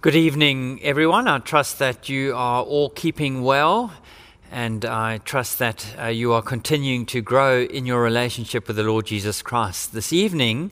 Good evening, everyone. I trust that you are all keeping well, and I trust that uh, you are continuing to grow in your relationship with the Lord Jesus Christ. This evening,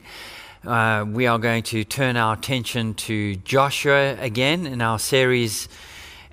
uh, we are going to turn our attention to Joshua again in our series,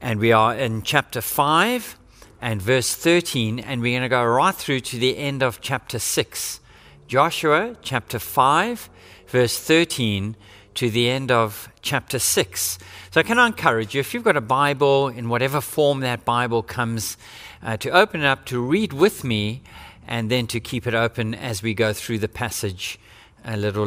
and we are in chapter 5 and verse 13, and we're going to go right through to the end of chapter 6. Joshua chapter 5, verse 13 to the end of chapter 6. So, I can I encourage you, if you've got a Bible in whatever form that Bible comes, uh, to open it up, to read with me, and then to keep it open as we go through the passage a little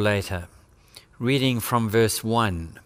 later. Reading from verse 1.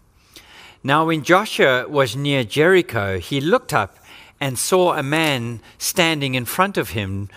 Now, when Joshua was near Jericho, he looked up and saw a man standing in front of him,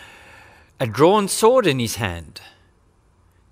a drawn sword in his hand.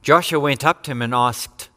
Joshua went up to him and asked,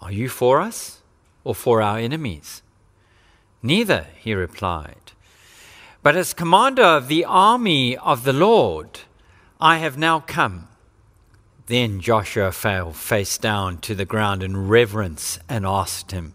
are you for us or for our enemies? Neither, he replied. But as commander of the army of the Lord, I have now come. Then Joshua fell face down to the ground in reverence and asked him,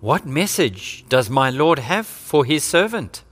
What message does my Lord have for his servant?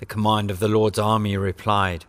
The commander of the Lord's army replied,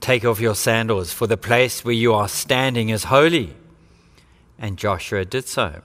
Take off your sandals, for the place where you are standing is holy and Joshua did so.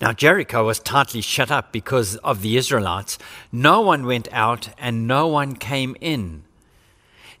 Now, Jericho was tightly shut up because of the Israelites. No one went out and no one came in.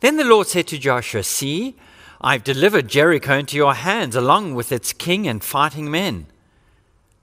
Then the Lord said to Joshua, See, I've delivered Jericho into your hands, along with its king and fighting men.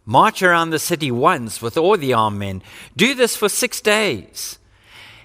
March around the city once with all the armed men. Do this for six days.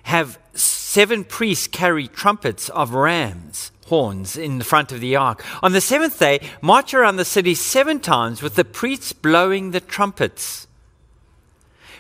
Have seven priests carry trumpets of rams horns in the front of the ark. On the seventh day, march around the city seven times with the priests blowing the trumpets.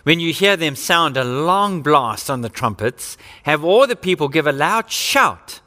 When you hear them sound a long blast on the trumpets, have all the people give a loud shout.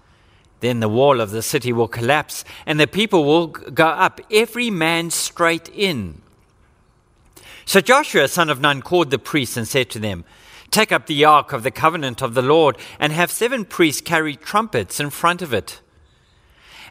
Then the wall of the city will collapse, and the people will go up, every man straight in. So Joshua, son of Nun, called the priests and said to them, Take up the ark of the covenant of the Lord, and have seven priests carry trumpets in front of it.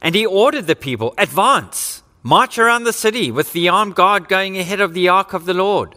And he ordered the people, Advance, march around the city with the armed guard going ahead of the ark of the Lord.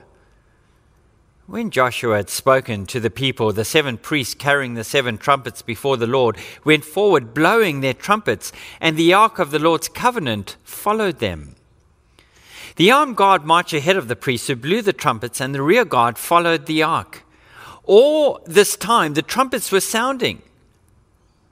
When Joshua had spoken to the people, the seven priests carrying the seven trumpets before the Lord went forward, blowing their trumpets, and the ark of the Lord's covenant followed them. The armed guard marched ahead of the priests who blew the trumpets, and the rear guard followed the ark. All this time, the trumpets were sounding.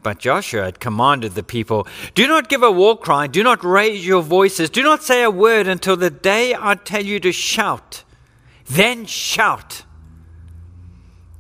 But Joshua had commanded the people Do not give a war cry, do not raise your voices, do not say a word until the day I tell you to shout. Then shout.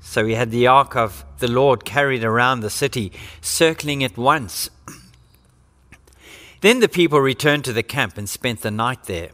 So he had the ark of the Lord carried around the city, circling it once. Then the people returned to the camp and spent the night there.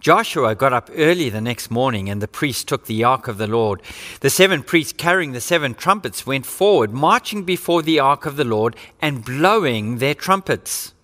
Joshua got up early the next morning, and the priests took the ark of the Lord. The seven priests carrying the seven trumpets went forward, marching before the ark of the Lord and blowing their trumpets.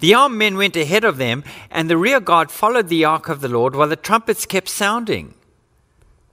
The armed men went ahead of them, and the rear guard followed the ark of the Lord while the trumpets kept sounding.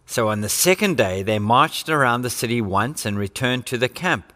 So on the second day, they marched around the city once and returned to the camp.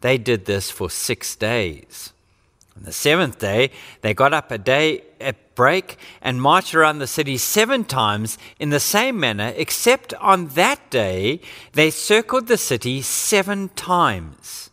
They did this for six days. On the seventh day, they got up a day at break and marched around the city seven times in the same manner, except on that day they circled the city seven times.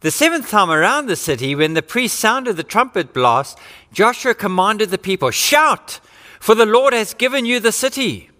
The seventh time around the city, when the priest sounded the trumpet blast, Joshua commanded the people, Shout, for the Lord has given you the city.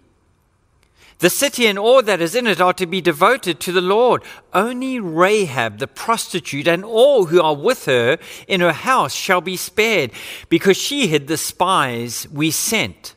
The city and all that is in it are to be devoted to the Lord. Only Rahab the prostitute and all who are with her in her house shall be spared, because she hid the spies we sent.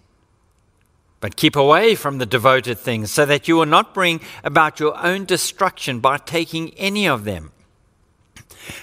But keep away from the devoted things, so that you will not bring about your own destruction by taking any of them.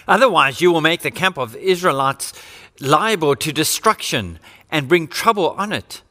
Otherwise, you will make the camp of Israelites liable to destruction and bring trouble on it.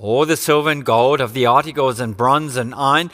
All the silver and gold of the articles and bronze and iron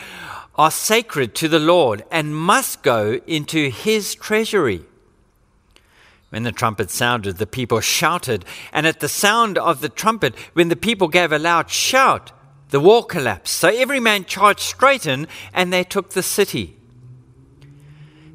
are sacred to the Lord and must go into his treasury. When the trumpet sounded, the people shouted, and at the sound of the trumpet, when the people gave a loud shout, the wall collapsed. So every man charged straight in, and they took the city.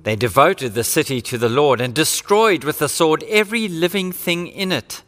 They devoted the city to the Lord and destroyed with the sword every living thing in it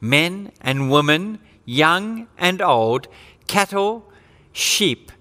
men and women young and old, cattle, sheep,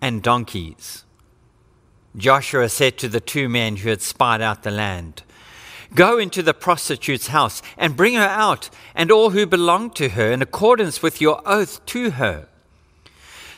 and donkeys. Joshua said to the two men who had spied out the land, Go into the prostitute's house and bring her out, and all who belong to her, in accordance with your oath to her.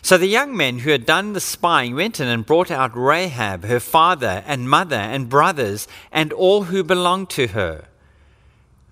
So the young men who had done the spying went in and brought out Rahab, her father and mother and brothers, and all who belonged to her.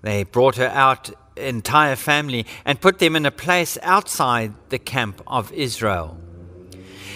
They brought her out, entire family, and put them in a place outside the camp of Israel.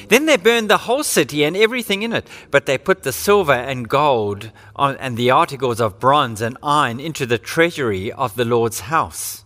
Then they burned the whole city and everything in it, but they put the silver and gold on, and the articles of bronze and iron into the treasury of the Lord's house.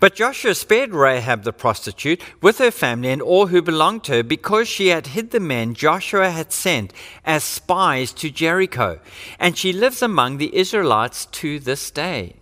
But Joshua spared Rahab the prostitute with her family and all who belonged to her because she had hid the men Joshua had sent as spies to Jericho, and she lives among the Israelites to this day.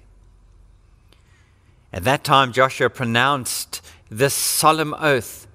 At that time, Joshua pronounced this solemn oath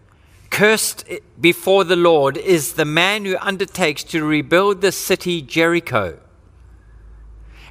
Cursed before the Lord is the man who undertakes to rebuild the city Jericho.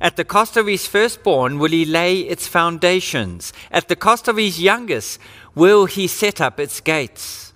At the cost of his firstborn will he lay its foundations. At the cost of his youngest will he set up its gates.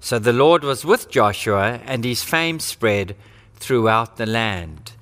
So the Lord was with Joshua, and his fame spread throughout the land.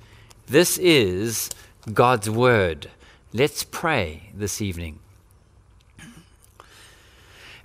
This is God's word. Let's pray this evening.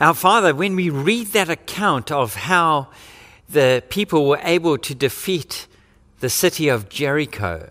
Our Father, when we read that account of how the people were able to defeat the city of Jericho,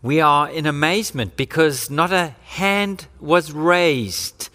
we are in amazement because not a hand was raised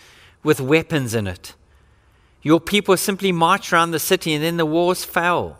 with weapons in it. Your people simply marched around the city and then the walls fell.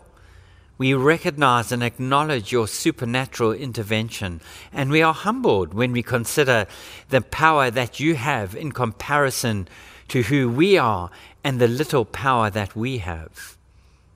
We recognize and acknowledge your supernatural intervention, and we are humbled when we consider the power that you have in comparison to who we are and the little power that we have.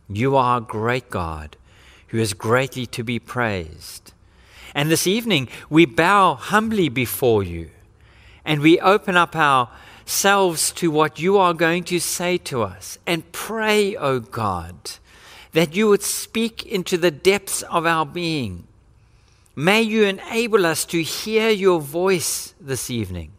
You are a great God who is greatly to be praised. And this evening, we bow humbly before you and we open up ourselves to what you are going to say to us and pray, O oh God, that you would speak into the depths of our being. May you enable us to hear your voice this evening.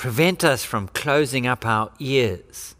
Prevent us from closing up our ears.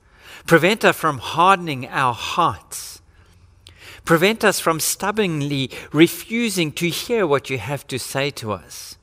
Prevent us from hardening our hearts prevent us from stubbornly refusing to hear what you have to say to us.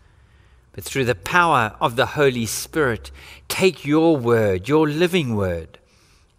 But through the power of the Holy Spirit, take your word, your living word,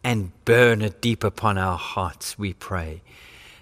and burn it deep upon our hearts, we pray,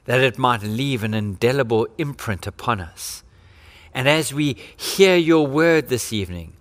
that it might leave an indelible imprint upon us. And as we hear your word this evening,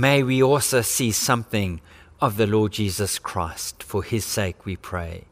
may we also see something of the Lord Jesus Christ. For his sake we pray.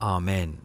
Amen.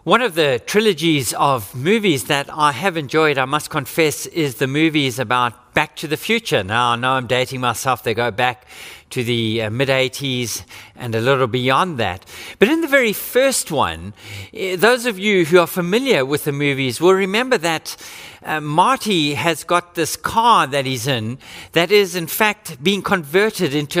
One of the trilogies of movies that I have enjoyed, I must confess, is the movies about Back to the Future. Now, I know I'm dating myself, they go back to the uh, mid 80s and a little beyond that. But in the very first one, eh, those of you who are familiar with the movies will remember that uh, Marty has got this car that he's in that is, in fact, being converted into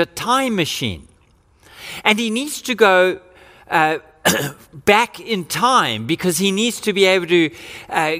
a time machine. And he needs to go uh, back in time because he needs to be able to uh,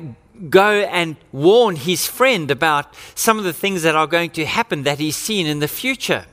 go and warn his friend about some of the things that are going to happen that he's seen in the future.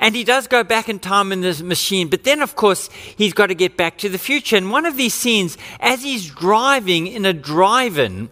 And he does go back in time in this machine, but then, of course, he's got to get back to the future. And one of these scenes, as he's driving in a drive in,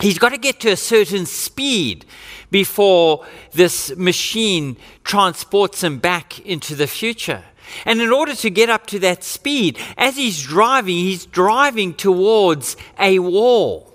he's got to get to a certain speed before this machine transports him back into the future. And in order to get up to that speed, as he's driving, he's driving towards a wall.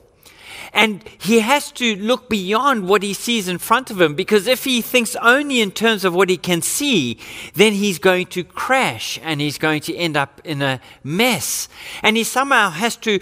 And he has to look beyond what he sees in front of him because if he thinks only in terms of what he can see, then he's going to crash and he's going to end up in a mess. And he somehow has to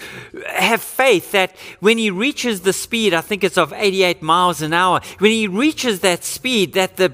have faith that when he reaches the speed, I think it's of 88 miles an hour, when he reaches that speed, that the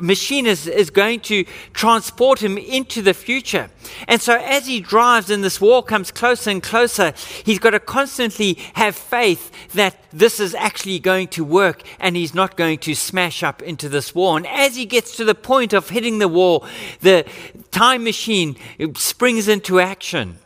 machine is, is going to transport him into the future. And so as he drives and this wall comes closer and closer, he's got to constantly have faith that this is actually going to work and he's not going to smash up into this wall. And as he gets to the point of hitting the wall, the time machine springs into action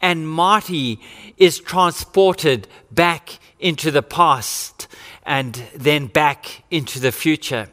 and Marty is transported back into the past and then back into the future.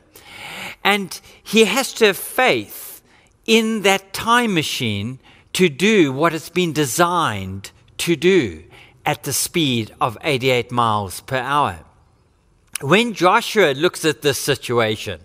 And he has to have faith in that time machine to do what it's been designed to do at the speed of 88 miles per hour. When Joshua looks at this situation,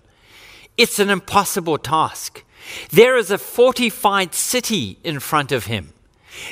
it's an impossible task. There is a fortified city in front of him.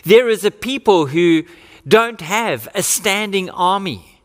There is a people who don't have a standing army.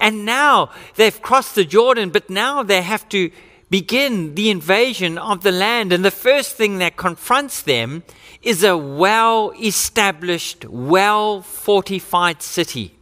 And now they've crossed the Jordan, but now they have to begin the invasion of the land. And the first thing that confronts them is a well established, well fortified city.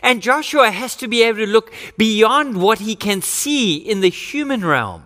And Joshua has to be able to look beyond what he can see in the human realm.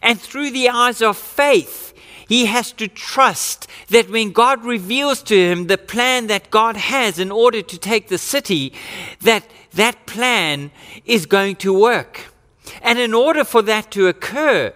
And through the eyes of faith, he has to trust that when God reveals to him the plan that God has in order to take the city, that that plan is going to work. And in order for that to occur,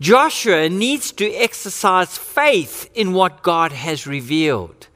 Joshua needs to exercise faith in what God has revealed.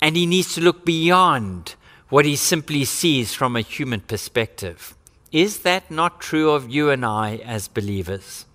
And he needs to look beyond what he simply sees from a human perspective. Is that not true of you and I as believers?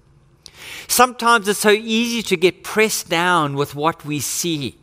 Sometimes it's so easy to get pressed down with what we see.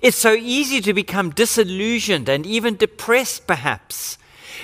It's so easy to become disillusioned and even depressed, perhaps,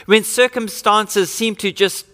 when circumstances seem to just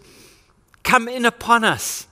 come in upon us.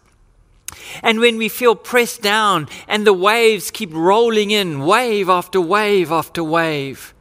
And when we feel pressed down and the waves keep rolling in, wave after wave after wave.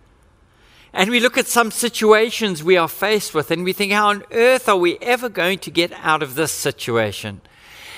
And we look at some situations we are faced with and we think, how on earth are we ever going to get out of this situation?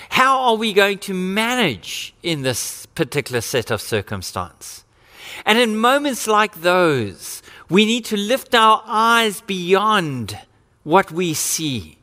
How are we going to manage in this particular set of circumstance? And in moments like those, we need to lift our eyes beyond what we see.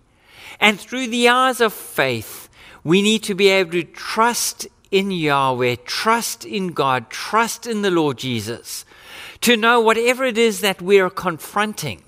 And through the eyes of faith, we need to be able to trust in Yahweh, trust in God, trust in the Lord Jesus, to know whatever it is that we are confronting,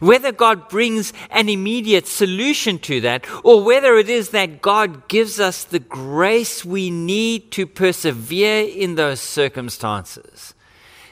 whether God brings an immediate solution to that, or whether it is that God gives us the grace we need to persevere in those circumstances,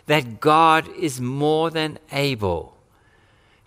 that God is more than able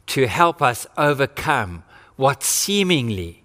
to help us overcome what seemingly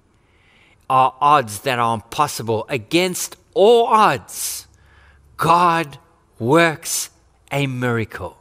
are odds that are impossible. Against all odds, God works a miracle.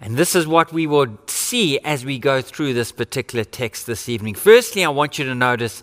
And this is what we will see as we go through this particular text this evening. Firstly, I want you to notice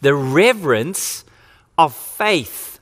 the reverence of faith.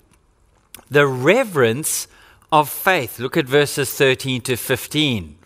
The reverence of faith. Look at verses 13 to 15.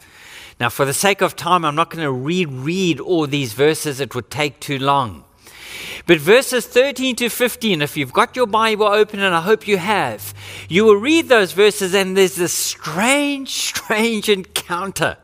Now, for the sake of time, I'm not going to reread all these verses, it would take too long. But verses 13 to 15, if you've got your Bible open, and I hope you have, you will read those verses, and there's this strange, strange encounter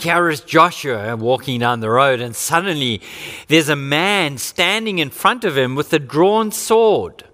here is Joshua walking down the road, and suddenly there's a man standing in front of him with a drawn sword.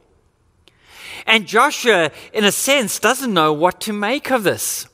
And Joshua, in a sense, doesn't know what to make of this.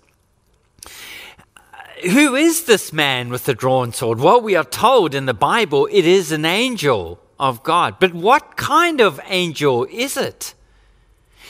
Who is this man with the drawn sword? Well, we are told in the Bible it is an angel of God. But what kind of angel is it?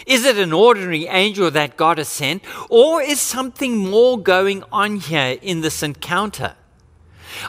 Is it an ordinary angel that God has sent, or is something more going on here in this encounter?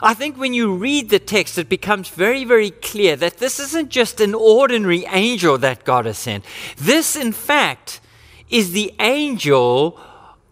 I think when you read the text, it becomes very, very clear that this isn't just an ordinary angel that God has sent. This, in fact, is the angel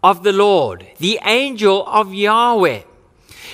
of the Lord, the angel of Yahweh.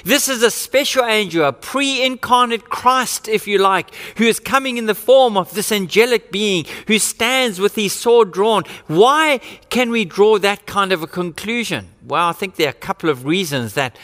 This is a special angel, a pre incarnate Christ, if you like, who is coming in the form of this angelic being who stands with his sword drawn. Why can we draw that kind of a conclusion? Well, I think there are a couple of reasons that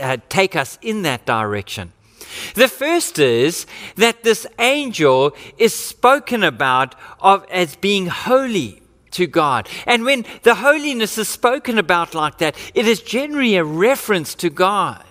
uh, take us in that direction. The first is that this angel is spoken about of as being holy to God. And when the holiness is spoken about like that, it is generally a reference to God.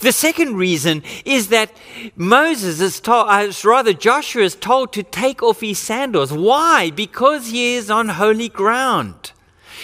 The second reason is that Moses is told, uh, rather Joshua is told to take off his sandals. Why? Because he is on holy ground.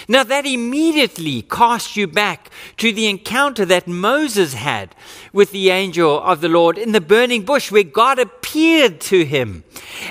Now, that immediately casts you back to the encounter that Moses had with the angel of the Lord in the burning bush, where God appeared to him,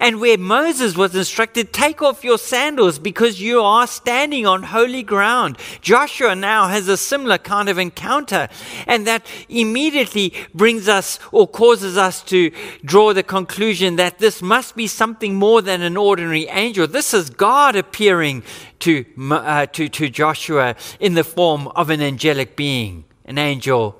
and where Moses was instructed, Take off your sandals because you are standing on holy ground. Joshua now has a similar kind of encounter, and that immediately brings us or causes us to draw the conclusion that this must be something more than an ordinary angel. This is God appearing to, uh, to, to Joshua in the form of an angelic being, an angel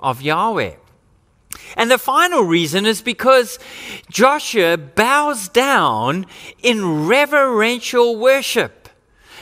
of Yahweh. And the final reason is because Joshua bows down in reverential worship.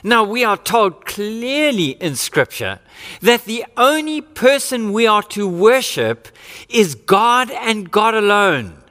Now, we are told clearly in Scripture that the only person we are to worship is God and God alone.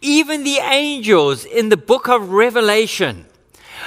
Even the angels in the book of Revelation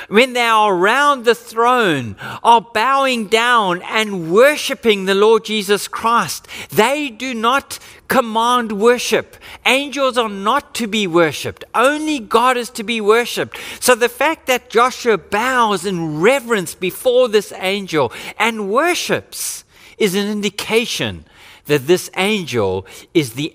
when they are around the throne, are bowing down and worshiping the Lord Jesus Christ. They do not command worship. Angels are not to be worshipped. Only God is to be worshipped. So the fact that Joshua bows in reverence before this angel and worships is an indication that this angel is the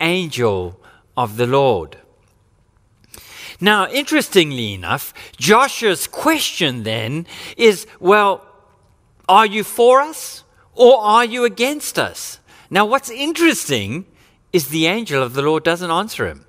angel of the Lord. Now, interestingly enough, Joshua's question then is well, are you for us or are you against us? Now, what's interesting is the angel of the Lord doesn't answer him.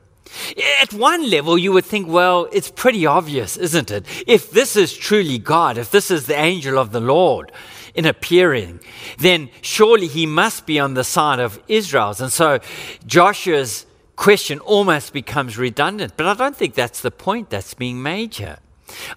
At one level, you would think, well, it's pretty obvious, isn't it? If this is truly God, if this is the angel of the Lord in appearing, then surely he must be on the side of Israel's. And so Joshua's question almost becomes redundant. But I don't think that's the point that's being made here.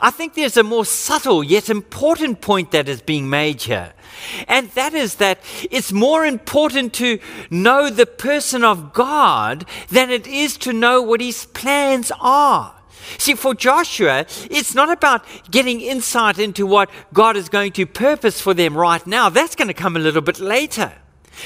I think there's a more subtle yet important point that is being made here. And that is that it's more important to know the person of God than it is to know what his plans are. See, for Joshua, it's not about getting insight into what God is going to purpose for them right now. That's going to come a little bit later.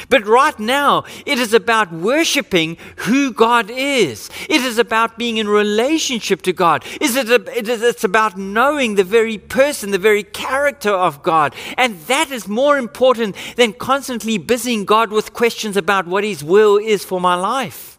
But right now, it is about worshiping who God is. It is about being in relationship to God. Is it a, it is, it's about knowing the very person, the very character of God. And that is more important than constantly busying God with questions about what His will is for my life.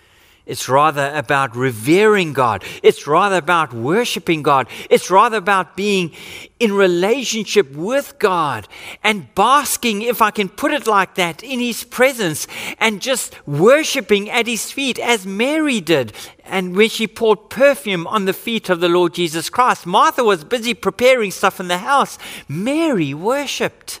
It's rather about revering God. It's rather about worshiping God. It's rather about being in relationship with God and basking, if I can put it like that, in His presence and just worshiping at His feet as Mary did. And when she poured perfume on the feet of the Lord Jesus Christ, Martha was busy preparing stuff in the house. Mary worshiped.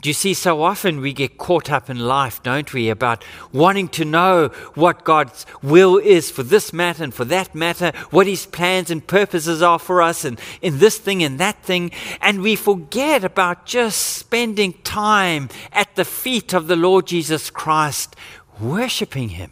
Do you see, so often we get caught up in life, don't we, about wanting to know what God's will is for this matter and for that matter, what His plans and purposes are for us, and in this thing and that thing, and we forget about just spending time at the feet of the Lord Jesus Christ, worshiping Him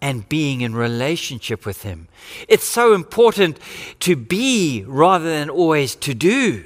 and being in relationship with Him. It's so important to be rather than always to do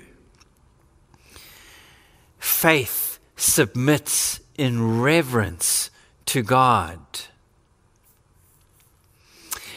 faith submits in reverence to God.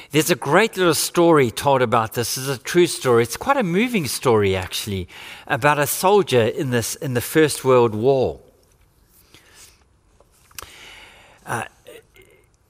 There's a great little story told about this. It's a true story. It's quite a moving story, actually, about a soldier in, this, in the First World War. Uh,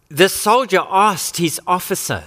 the soldier asked his officer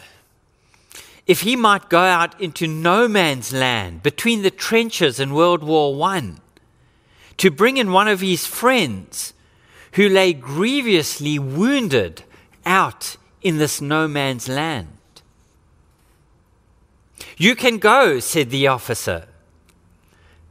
if he might go out into no man's land between the trenches in World War One to bring in one of his friends who lay grievously wounded out in this no man's land. You can go, said the officer,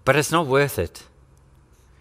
but it's not worth it.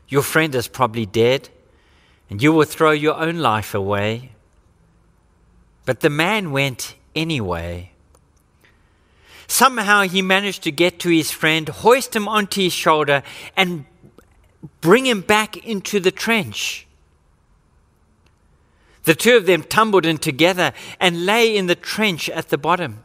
Your friend is probably dead, and you will throw your own life away. But the man went anyway. Somehow he managed to get to his friend, hoist him onto his shoulder, and bring him back into the trench. The two of them tumbled in together and lay in the trench at the bottom.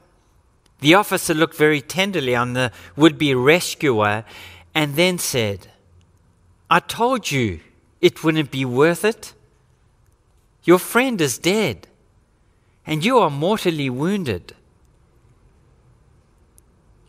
The officer looked very tenderly on the would be rescuer and then said, I told you it wouldn't be worth it. Your friend is dead, and you are mortally wounded.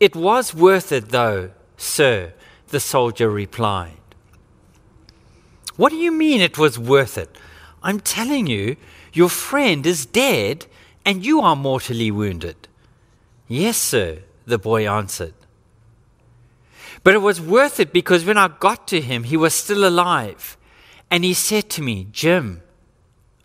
It was worth it, though, sir, the soldier replied. What do you mean it was worth it? I'm telling you, your friend is dead and you are mortally wounded. Yes, sir, the boy answered. But it was worth it because when I got to him, he was still alive. And he said to me, Jim,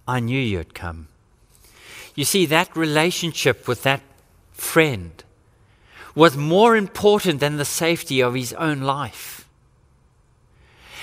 I knew you'd come. You see, that relationship with that friend was more important than the safety of his own life.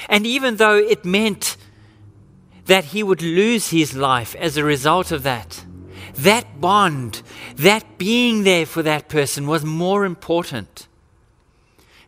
And even though it meant that he would lose his life as a result of that, that bond, that being there for that person was more important.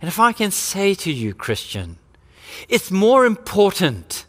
And if I can say to you, Christian, it's more important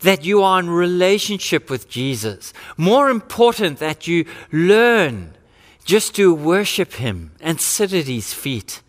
that you are in relationship with Jesus, more important that you learn just to worship Him and sit at His feet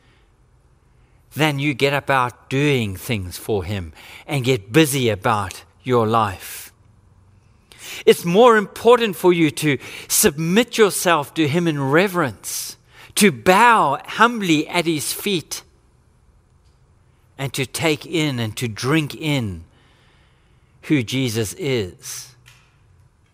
than you get about doing things for Him and get busy about your life. It's more important for you to submit yourself to Him in reverence, to bow humbly at His feet, and to take in and to drink in who Jesus is,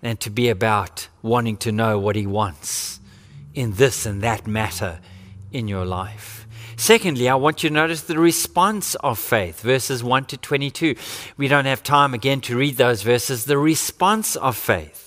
than to be about wanting to know what He wants in this and that matter in your life. Secondly, I want you to notice the response of faith, verses 1 to 22. We don't have time again to read those verses. The response of faith.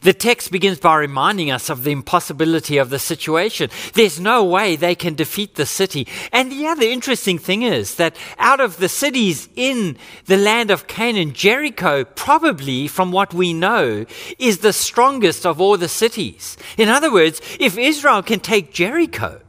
The text begins by reminding us of the impossibility of the situation. There's no way they can defeat the city. And the other interesting thing is that out of the cities in the land of Canaan, Jericho, probably from what we know, is the strongest of all the cities. In other words, if Israel can take Jericho,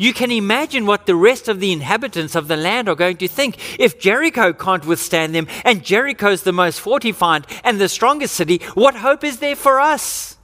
you can imagine what the rest of the inhabitants of the land are going to think. If Jericho can't withstand them, and Jericho's the most fortified and the strongest city, what hope is there for us?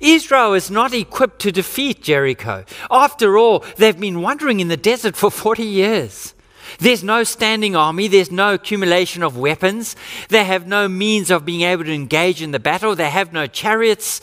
Israel is not equipped to defeat Jericho. After all, they've been wandering in the desert for 40 years. There's no standing army, there's no accumulation of weapons, they have no means of being able to engage in the battle, they have no chariots,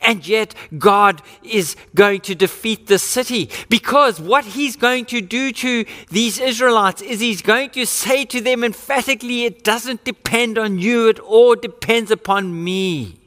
and yet, God is going to defeat the city because what He's going to do to these Israelites is He's going to say to them emphatically, It doesn't depend on you, it all depends upon me.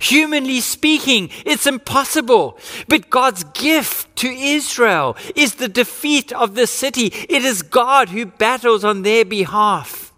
Humanly speaking, it's impossible. But God's gift to Israel is the defeat of the city. It is God who battles on their behalf.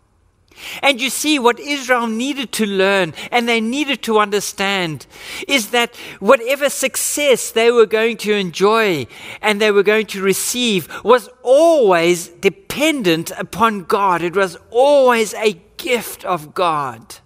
And you see, what Israel needed to learn and they needed to understand is that whatever success they were going to enjoy and they were going to receive was always dependent upon God. It was always a gift of God.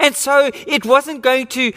And so it wasn't going to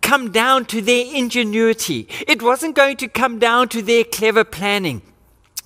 come down to their ingenuity, it wasn't going to come down to their clever planning.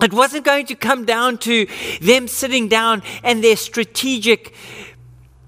It wasn't going to come down to them sitting down and their strategic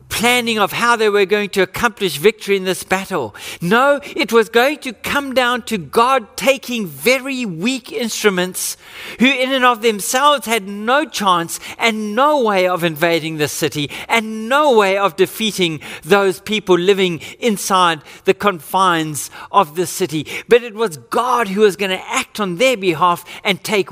planning of how they were going to accomplish victory in this battle. No, it was going to come down to God taking very weak instruments who, in and of themselves, had no chance and no way of invading the city and no way of defeating those people living inside the confines of the city. But it was God who was going to act on their behalf and take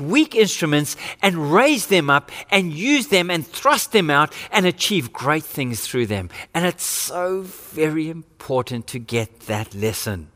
weak instruments and raise them up and use them and thrust them out and achieve great things through them. And it's so very important to get that lesson.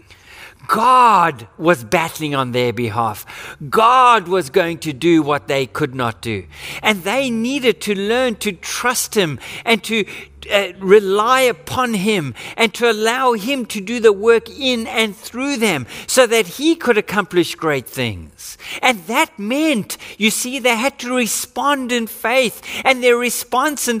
God was battling on their behalf. God was going to do what they could not do. And they needed to learn to trust Him and to uh, rely upon Him and to allow Him to do the work in and through them so that He could accomplish great things. And that meant, you see, they had to respond in faith. And their response in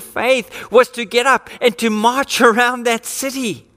faith was to get up and to march around that city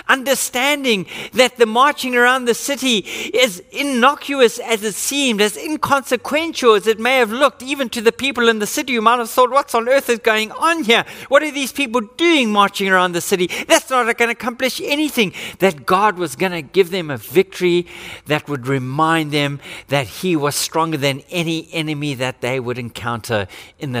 understanding that the marching around the city is innocuous as it seemed, as inconsequential as it may have looked, even to the people in the city who might have thought, What's on earth is going on here? What are these people doing marching around the city? That's not going to accomplish anything. That God was going to give them a victory that would remind them that He was stronger than any enemy that they would encounter in the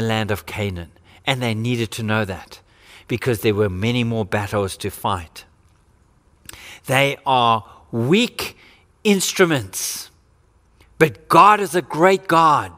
land of Canaan. And they needed to know that because there were many more battles to fight. They are weak instruments. But God is a great God.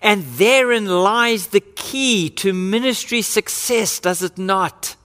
And therein lies the key to ministry success, does it not?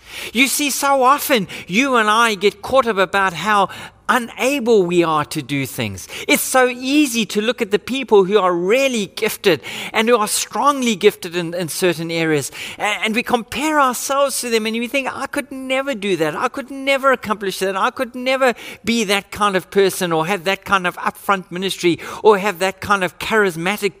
You see, so often you and I get caught up about how unable we are to do things. It's so easy to look at the people who are really gifted and who are strongly gifted in, in certain areas, and, and, we compare ourselves to them, and we think, I could never do that. I could never accomplish that. I could never be that kind of person, or have that kind of upfront ministry, or have that kind of charismatic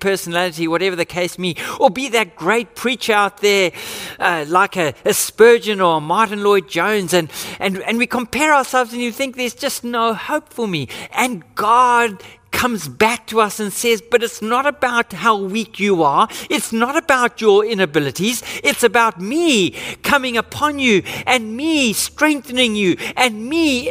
personality, whatever the case may, or be that great preacher out there, uh, like a, a Spurgeon or a Martyn Lloyd-Jones, and, and, and we compare ourselves, and you think there's just no hope for me. And God comes back to us and says, But it's not about how weak you are. It's not about your inabilities. It's about me coming upon you and me strengthening you and me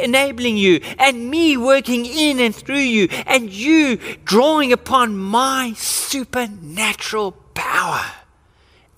enabling you and me working in and through you and you drawing upon my supernatural power.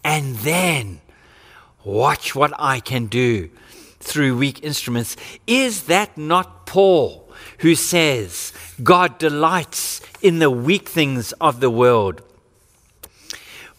And then watch what I can do through weak instruments. Is that not Paul who says, God delights in the weak things of the world?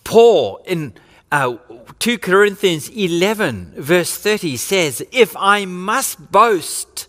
Paul in uh, 2 Corinthians 11, verse 30 says, If I must boast,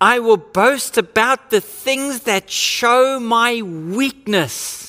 I will boast about the things that show my weakness.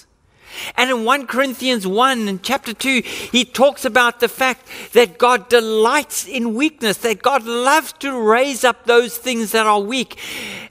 And in 1 Corinthians 1 in chapter 2, he talks about the fact that God delights in weakness, that God loves to raise up those things that are weak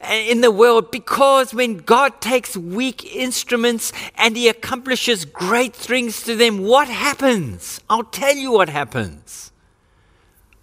uh, in the world because when God takes weak instruments and he accomplishes great things to them, what happens? I'll tell you what happens.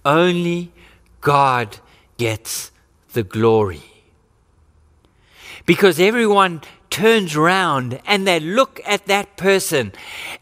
Only God gets the glory. Because everyone turns round and they look at that person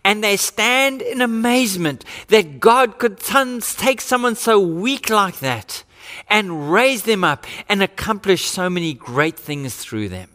and they stand in amazement that God could take someone so weak like that and raise them up and accomplish so many great things through them.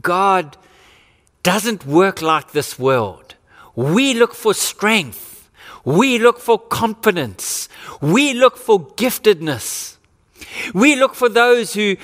God doesn't work like this world. We look for strength. We look for confidence. We look for giftedness. We look for those who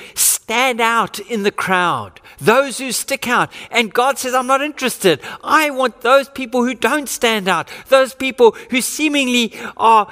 stand out in the crowd, those who stick out. And God says, I'm not interested. I want those people who don't stand out, those people who seemingly are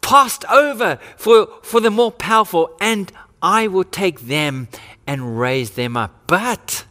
passed over for, for the more powerful, and I will take them and raise them up. But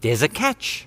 there's a catch.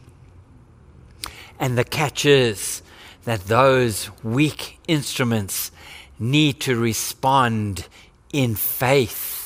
And the catch is that those weak instruments need to respond in faith.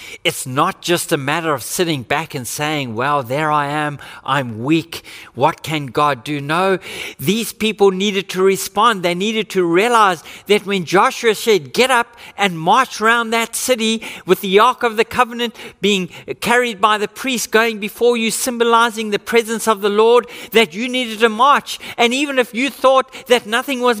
It's not just a matter of sitting back and saying, Well, there I am, I'm weak, what can God do? No, these people needed to respond. They needed to realize that when Joshua said, Get up and march around that city with the Ark of the Covenant being carried by the priest going before you, symbolizing the presence of the Lord, that you needed to march. And even if you thought that nothing was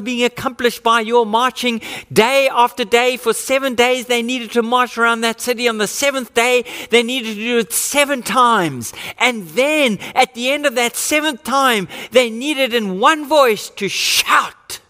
being accomplished by your marching, day after day, for seven days, they needed to march around that city on the seventh day, they needed to do it seven times. And then at the end of that seventh time, they needed in one voice to shout.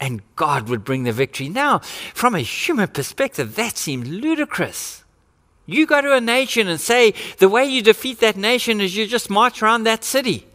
And God would bring the victory. Now, from a human perspective, that seems ludicrous. You go to a nation and say the way you defeat that nation is you just march around that city.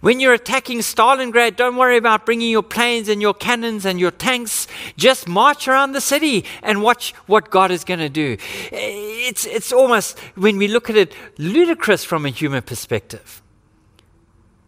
When you're attacking Stalingrad, don't worry about bringing your planes and your cannons and your tanks. Just march around the city and watch what God is going to do. It's, it's almost, when we look at it, ludicrous from a human perspective.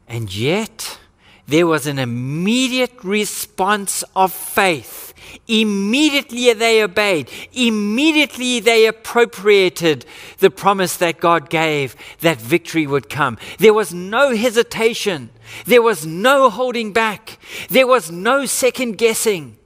And yet, there was an immediate response of faith Immediately they obeyed. Immediately they appropriated the promise that God gave that victory would come. There was no hesitation. There was no holding back. There was no second guessing.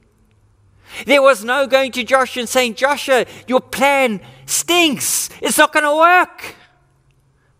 There was no going to Joshua and saying, Joshua, your plan stinks. It's not going to work.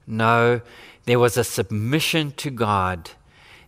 No, there was a submission to God.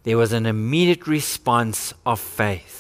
There was an immediate response of faith.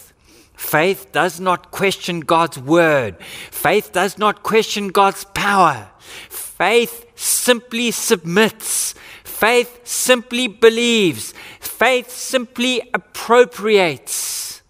Faith does not question God's word. Faith does not question God's power. Faith simply submits. Faith simply believes. Faith simply appropriates.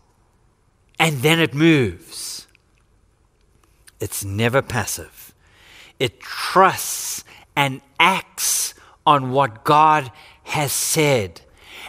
And then it moves. it's never passive. It trusts and acts on what God has said.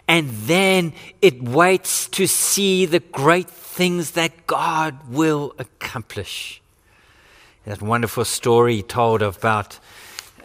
And then it waits to see the great things that God will accomplish. That wonderful story told about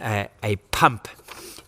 uh, a pump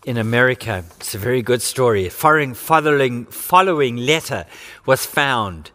in America. It's a very good story. A following, following, following letter was found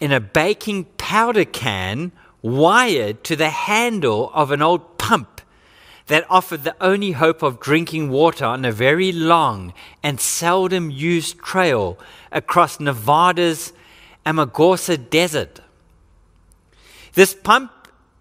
in a baking powder can wired to the handle of an old pump that offered the only hope of drinking water on a very long and seldom used trail across Nevada's Amargosa Desert. This pump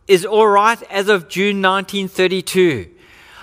is all right as of June 1932.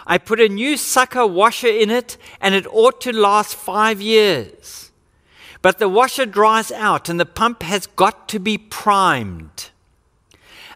I put a new sucker washer in it, and it ought to last five years. But the washer dries out, and the pump has got to be primed.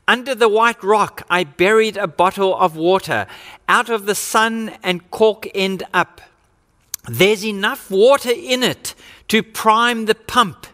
Under the white rock, I buried a bottle of water out of the sun and cork end up. There's enough water in it to prime the pump,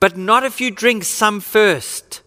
but not if you drink some first.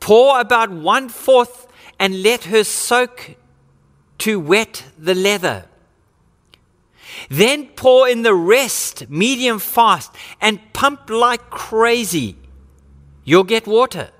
Pour about one fourth and let her soak to wet the leather. Then pour in the rest medium fast and pump like crazy. You'll get water.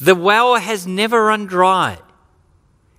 The well has never run dry.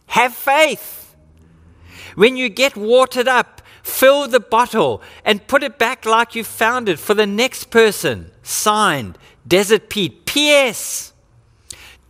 Have faith. When you get watered up, fill the bottle and put it back like you found it for the next person. Signed, Desert Pete. P.S.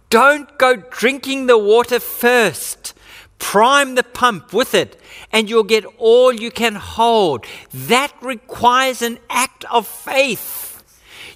Don't go drinking the water first. Prime the pump with it, and you'll get all you can hold. That requires an act of faith.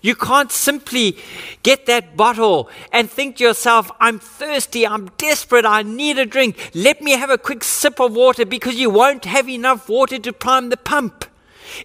You can't simply get that bottle and think to yourself, I'm thirsty, I'm desperate, I need a drink. Let me have a quick sip of water because you won't have enough water to prime the pump.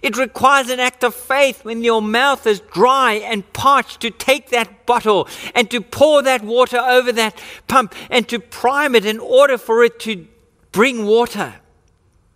It requires an act of faith when your mouth is dry and parched to take that bottle and to pour that water over that pump and to prime it in order for it to bring water.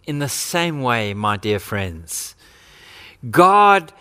In the same way, my dear friends, God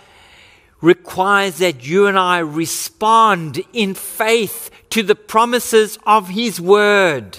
requires that you and I respond in faith to the promises of His Word.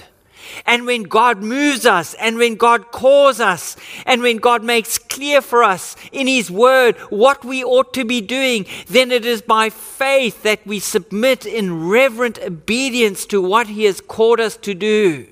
And when God moves us, and when God calls us, and when God makes clear for us in His Word what we ought to be doing, then it is by faith that we submit in reverent obedience to what He has called us to do.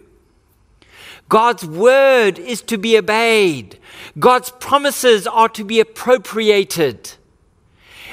God's Word is to be obeyed, God's promises are to be appropriated.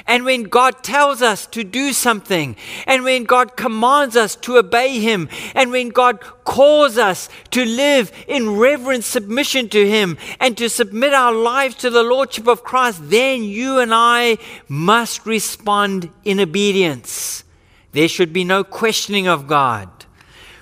And when God tells us to do something, and when God commands us to obey Him, and when God calls us to live in reverent submission to Him and to submit our lives to the Lordship of Christ, then you and I must respond in obedience. There should be no questioning of God.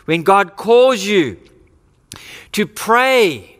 When God calls you to pray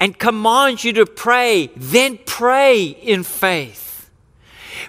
and commands you to pray, then pray in faith.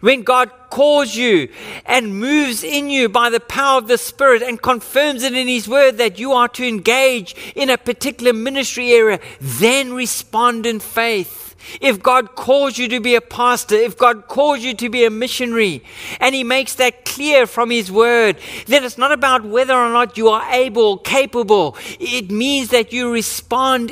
When God calls you and moves in you by the power of the Spirit and confirms it in His Word that you are to engage in a particular ministry area, then respond in faith. If God calls you to be a pastor, if God calls you to be a missionary, and He makes that clear from His Word, then it's not about whether or not you are able, capable. It means that you respond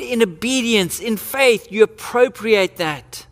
in obedience, in faith. You appropriate that.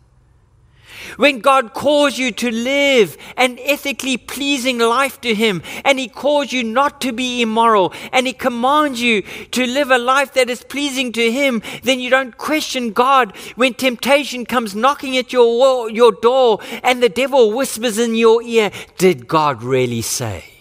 When God calls you to live an ethically pleasing life to Him, and He calls you not to be immoral, and He commands you to live a life that is pleasing to Him, then you don't question God when temptation comes knocking at your, wall, your door and the devil whispers in your ear, Did God really say?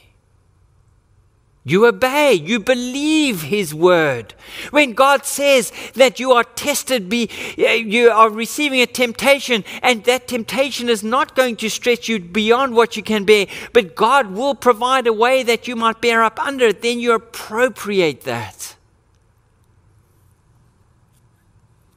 You obey, you believe His word. When God says that you are tested, be, eh, you are receiving a temptation, and that temptation is not going to stretch you beyond what you can bear, but God will provide a way that you might bear up under it, then you appropriate that.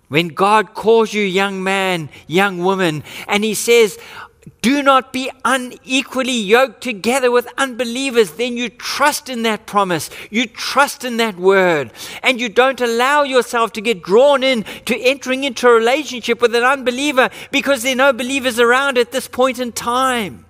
When God calls you young man, young woman, and He says, do not be unequally yoked together with unbelievers. Then you trust in that promise. You trust in that word. And you don't allow yourself to get drawn in to entering into a relationship with an unbeliever because there are no believers around at this point in time.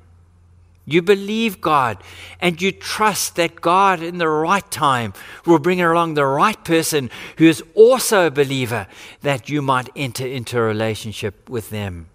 You believe God and you trust that God, in the right time, will bring along the right person who is also a believer that you might enter into a relationship with them.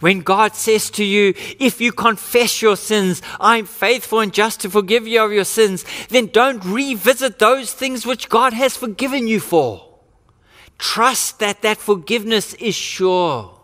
When God says to you, if you confess your sins, I'm faithful and just to forgive you of your sins, then don't revisit those things which God has forgiven you for. Trust that that forgiveness is sure.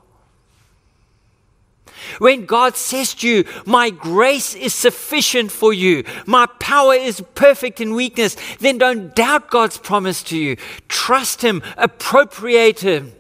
When God says to you, My grace is sufficient for you, my power is perfect in weakness, then don't doubt God's promise to you. Trust Him, appropriate Him.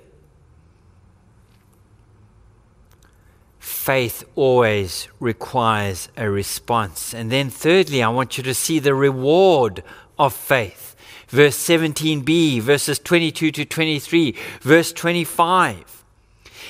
Faith always requires a response. And then, thirdly, I want you to see the reward of faith. Verse 17b, verses 22 to 23, verse 25.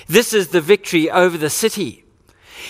This is the victory over the city.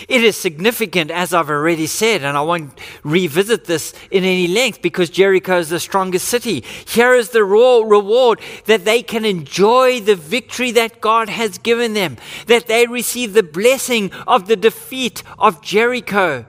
It is significant, as I've already said, and I won't revisit this in any length because Jericho is the strongest city. Here is the raw reward that they can enjoy the victory that God has given them, that they receive the blessing of the defeat of Jericho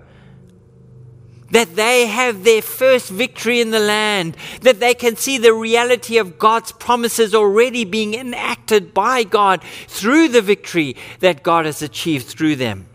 that they have their first victory in the land, that they can see the reality of God's promises already being enacted by God through the victory that God has achieved through them.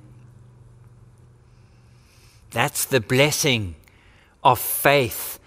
That's the blessing of faith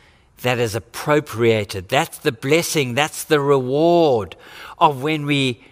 that is appropriated. That's the blessing, that's the reward of when we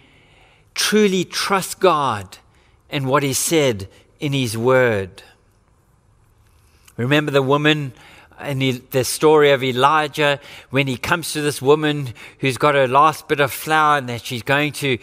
truly trust God and what He said in His Word. Remember the woman in the, the, story of Elijah when he comes to this woman who's got her last bit of flour and that she's going to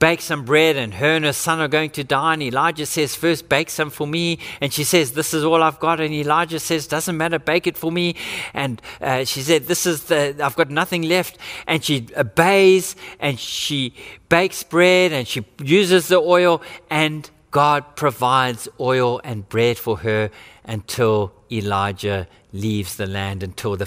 bake some bread and her and her son are going to die. And Elijah says, First, bake some for me. And she says, This is all I've got. And Elijah says, Doesn't matter, bake it for me. And uh, she said, This is the, I've got nothing left. And she obeys and she bakes bread and she uses the oil and God provides oil and bread for her until Elijah leaves the land until the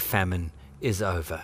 famine is over.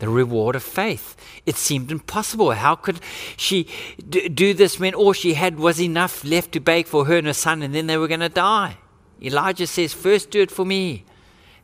The reward of faith. It seemed impossible. How could she do this when all she had was enough left to bake for her and her son, and then they were going to die? Elijah says, First do it for me.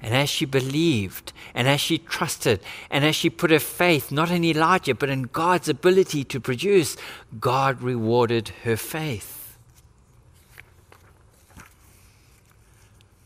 And as she believed, and as she trusted, and as she put her faith not in Elijah, but in God's ability to produce, God rewarded her faith.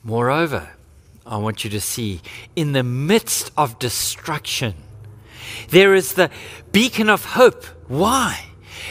Moreover, I want you to see in the midst of destruction, there is the beacon of hope. Why?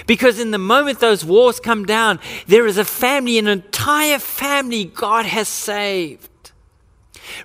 Because in the moment those walls come down, there is a family, an entire family God has saved.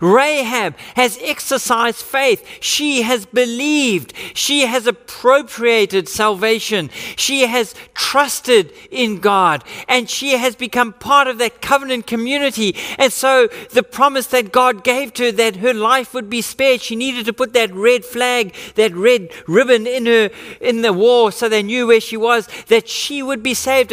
Rahab has exercised faith. She has believed. She has appropriated salvation. She has trusted in God and she has become part of that covenant community. And so the promise that God gave to her that her life would be spared, she needed to put that red flag, that red ribbon in her in the wall so they knew where she was, that she would be saved.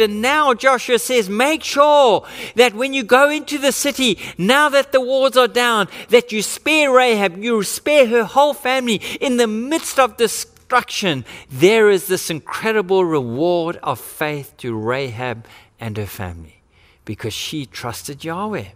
And now Joshua says, make sure that when you go into the city, now that the walls are down, that you spare Rahab, you spare her whole family in the midst of destruction. There is this incredible reward of faith to Rahab and her family because she trusted Yahweh.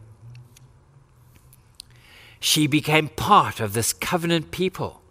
She became part of this covenant people.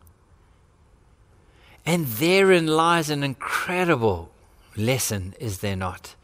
And therein lies an incredible lesson, is there not?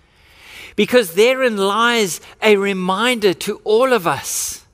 Because therein lies a reminder to all of us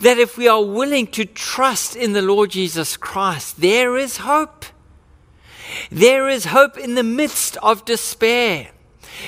that if we are willing to trust in the Lord Jesus Christ, there is hope. There is hope in the midst of despair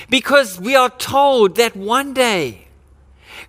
because we are told that one day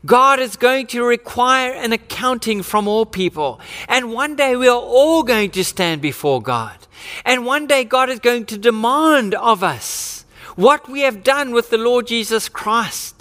God is going to require an accounting from all people. And one day we are all going to stand before God. And one day God is going to demand of us what we have done with the Lord Jesus Christ.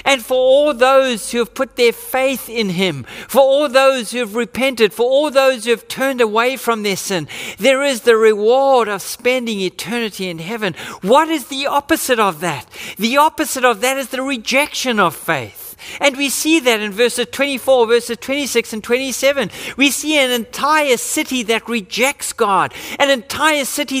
And for all those who have put their faith in Him, for all those who have repented, for all those who have turned away from their sin, there is the reward of spending eternity in heaven. What is the opposite of that? The opposite of that is the rejection of faith. And we see that in verses 24, verses 26, and 27. We see an entire city that rejects God, an entire city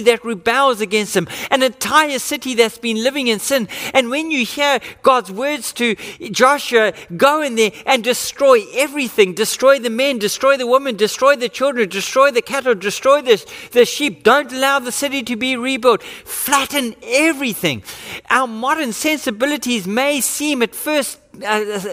that rebels against Him, an entire city that's been living in sin. And when you hear God's words to Joshua, go in there and destroy everything destroy the men, destroy the women, destroy the children, destroy the cattle, destroy the, the sheep, don't allow the city to be rebuilt, flatten everything. Our modern sensibilities may seem at first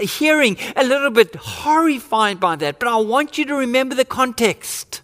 hearing a little bit horrified by that, but I want you to remember the context.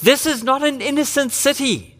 This is not an innocent city.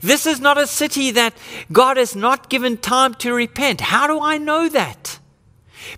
This is not a city that God has not given time to repent. How do I know that?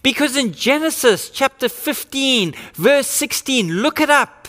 Because in Genesis chapter 15, verse 16, look it up.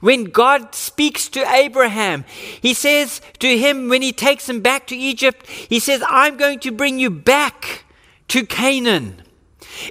When God speaks to Abraham, he says to him, when he takes him back to Egypt, he says, I'm going to bring you back to Canaan.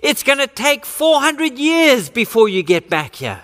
It's going to take 400 years before you get back here.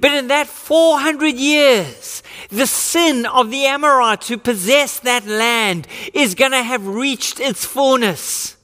But in that 400 years, the sin of the Amorites who possess that land is going to have reached its fullness.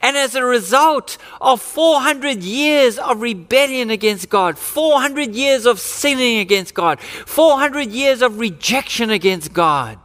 And as a result of 400 years of rebellion against God, 400 years of sinning against God, 400 years of rejection against God,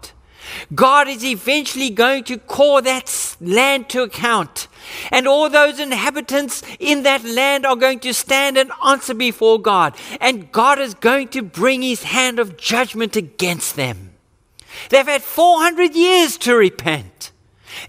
God is eventually going to call that land to account. And all those inhabitants in that land are going to stand and answer before God. And God is going to bring his hand of judgment against them. They've had 400 years to repent.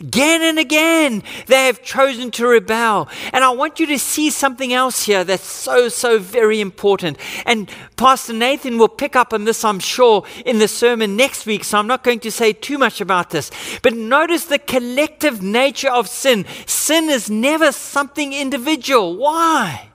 Again and again, they have chosen to rebel. And I want you to see something else here that's so, so very important. And Pastor Nathan will pick up on this, I'm sure, in the sermon next week. So I'm not going to say too much about this. But notice the collective nature of sin. Sin is never something individual. Why?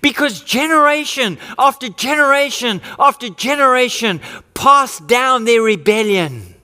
Because generation after generation after generation passed down their rebellion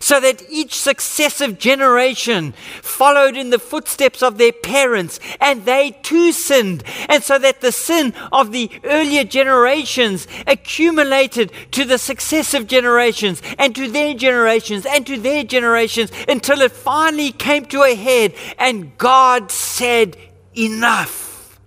so that each successive generation followed in the footsteps of their parents and they too sinned. And so that the sin of the earlier generations accumulated to the successive generations and to their generations and to their generations until it finally came to a head and God said, Enough.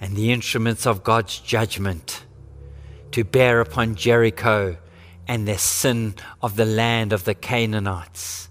And the instruments of God's judgment to bear upon Jericho and the sin of the land of the Canaanites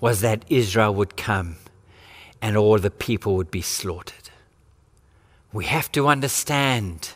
was that Israel would come and all the people would be slaughtered. We have to understand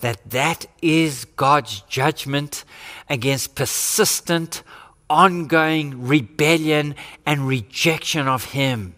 that that is God's judgment against persistent, ongoing rebellion and rejection of Him.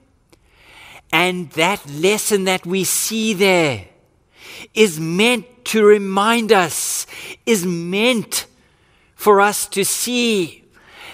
And that lesson that we see there is meant to remind us, is meant for us to see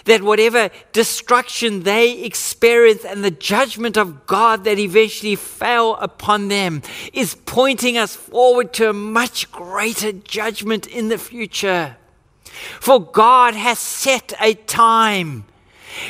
that whatever destruction they experienced and the judgment of God that eventually fell upon them is pointing us forward to a much greater judgment in the future. For God has set a time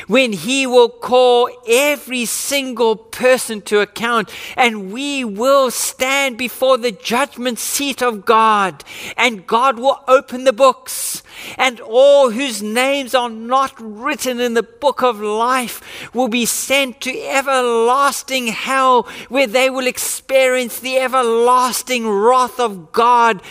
when He will call every single person to account, and we will stand before the judgment seat of God, and God will open the books, and all whose names are not written in the book of life will be sent to everlasting hell, where they will experience the everlasting wrath of God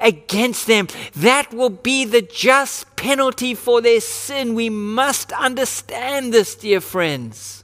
against them. That will be the just penalty for their sin. We must understand this, dear friends.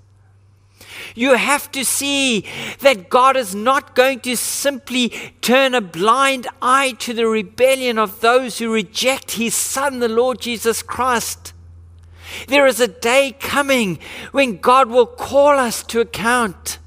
You have to see that God is not going to simply turn a blind eye to the rebellion of those who reject His Son, the Lord Jesus Christ. There is a day coming when God will call us to account,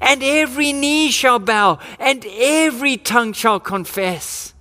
and every knee shall bow, and every tongue shall confess.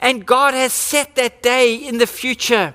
And God has set that day in the future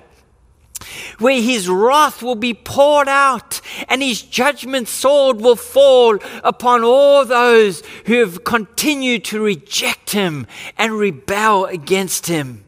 where his wrath will be poured out and his judgment sword will fall upon all those who have continued to reject him and rebel against him.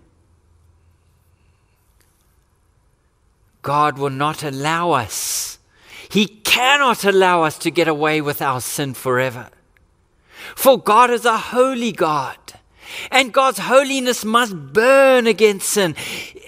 God will not allow us, he cannot allow us to get away with our sin forever. For God is a holy God. And God's holiness must burn against sin.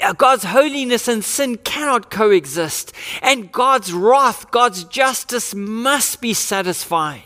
Uh, God's holiness and sin cannot coexist, and God's wrath, God's justice must be satisfied.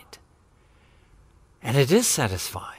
And it is satisfied.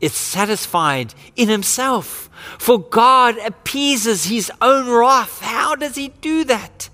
It's satisfied in Himself. For God appeases His own wrath. How does He do that?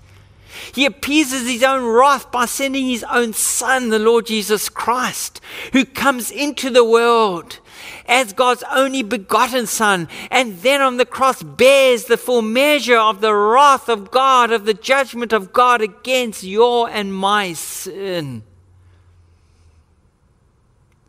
He appeases his own wrath by sending his own Son, the Lord Jesus Christ, who comes into the world as God's only begotten Son, and then on the cross bears the full measure of the wrath of God, of the judgment of God against your and my sin.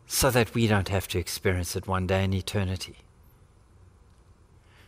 So that we don't have to experience it one day in eternity.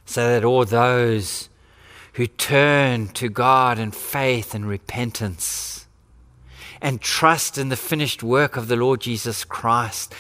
So that all those who turn to God in faith and repentance and trust in the finished work of the Lord Jesus Christ,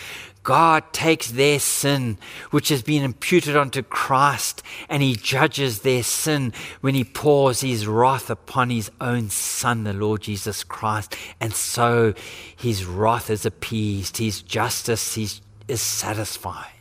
God takes their sin, which has been imputed unto Christ, and He judges their sin when He pours His wrath upon His own Son, the Lord Jesus Christ. And so His wrath is appeased, His justice is satisfied.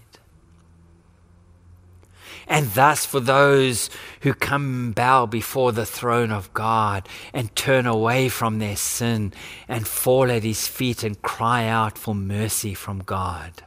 And thus, for those who come and bow before the throne of God and turn away from their sin and fall at His feet and cry out for mercy from God,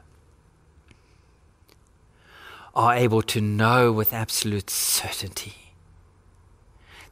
are able to know with absolute certainty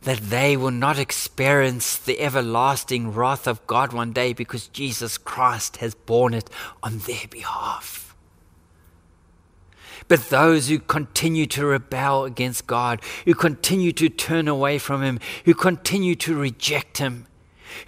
that they will not experience the everlasting wrath of God one day because Jesus Christ has borne it on their behalf. But those who continue to rebel against God, who continue to turn away from Him, who continue to reject Him,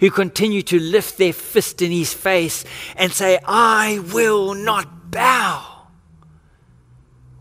who continue to lift their fist in His face and say, I will not bow,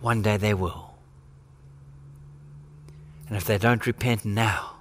one day they will. And if they don't repent now,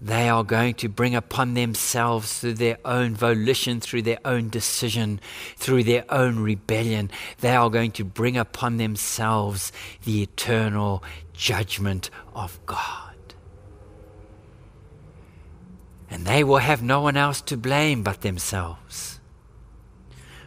they are going to bring upon themselves through their own volition, through their own decision, through their own rebellion, they are going to bring upon themselves the eternal judgment of God. And they will have no one else to blame but themselves.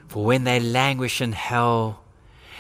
For when they languish in hell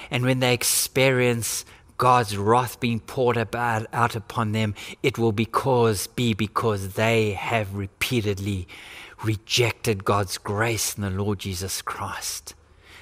and when they experience God's wrath being poured about, out upon them, it will because, be because they have repeatedly rejected God's grace in the Lord Jesus Christ.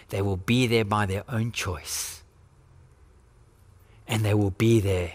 They will be there by their own choice. And they will be there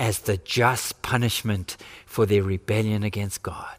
as the just punishment for their rebellion against God.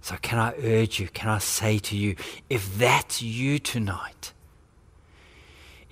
So, can I urge you, can I say to you, if that's you tonight,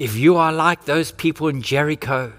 if you are like those people in Jericho,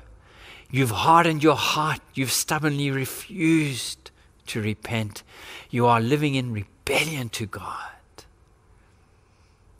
you've hardened your heart, you've stubbornly refused to repent, you are living in rebellion to God.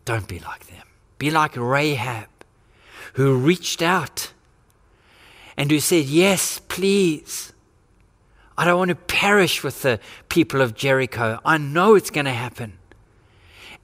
Don't be like them. Be like Rahab, who reached out and who said, Yes, please. I don't want to perish with the people of Jericho. I know it's going to happen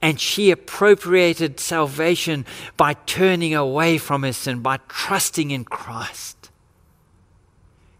and she appropriated salvation by turning away from her sin, by trusting in Christ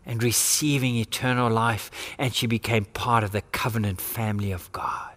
and receiving eternal life, and she became part of the covenant family of God.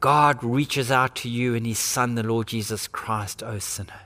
God reaches out to you in His Son, the Lord Jesus Christ, O sinner,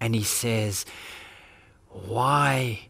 and He says, Why?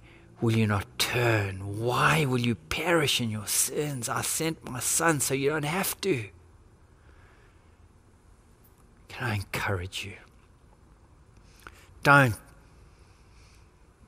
will you not turn? Why will you perish in your sins? I sent my son so you don't have to. Can I encourage you? Don't,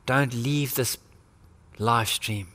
don't leave this live stream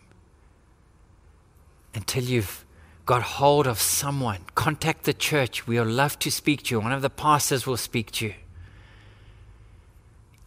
until you've got hold of someone. Contact the church. We'll love to speak to you. One of the pastors will speak to you.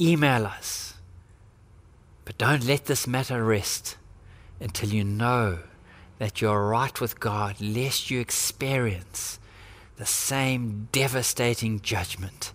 Email us. But don't let this matter rest until you know that you're right with God, lest you experience the same devastating judgment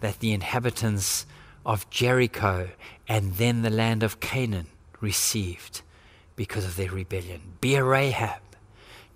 that the inhabitants of Jericho and then the land of Canaan received because of their rebellion. Be a Rahab,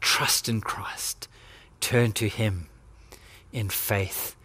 trust in Christ, turn to Him in faith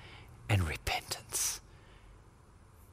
and repentance,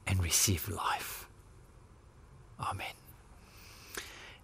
and receive life. Amen.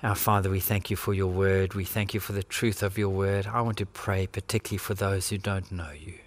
Our Father, we thank you for your word. We thank you for the truth of your word. I want to pray particularly for those who don't know you.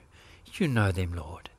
You know them, Lord.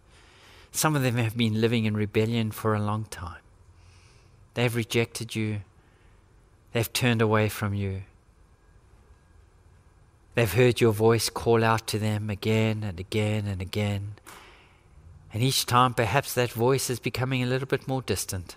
Some of them have been living in rebellion for a long time. They've rejected you. they've turned away from you. They've heard your voice call out to them again and again and again. And each time, perhaps that voice is becoming a little bit more distant.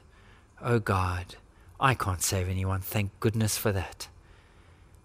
Oh God, I can't save anyone, thank goodness for that.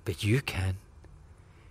But you can.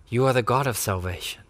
You are the God of salvation.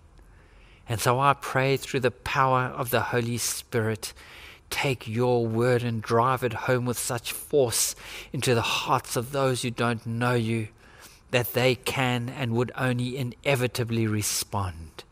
And so I pray through the power of the Holy Spirit, take your word and drive it home with such force into the hearts of those who don't know you that they can and would only inevitably respond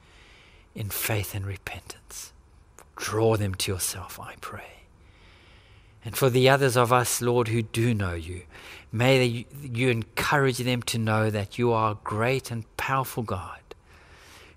in faith and repentance. Draw them to yourself, I pray. And for the others of us, Lord, who do know you, may you encourage them to know that you are a great and powerful God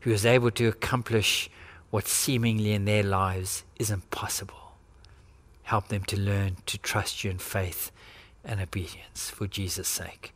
who is able to accomplish what seemingly in their lives is impossible. Help them to learn to trust you in faith and obedience for Jesus' sake.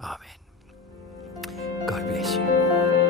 Amen. God bless you.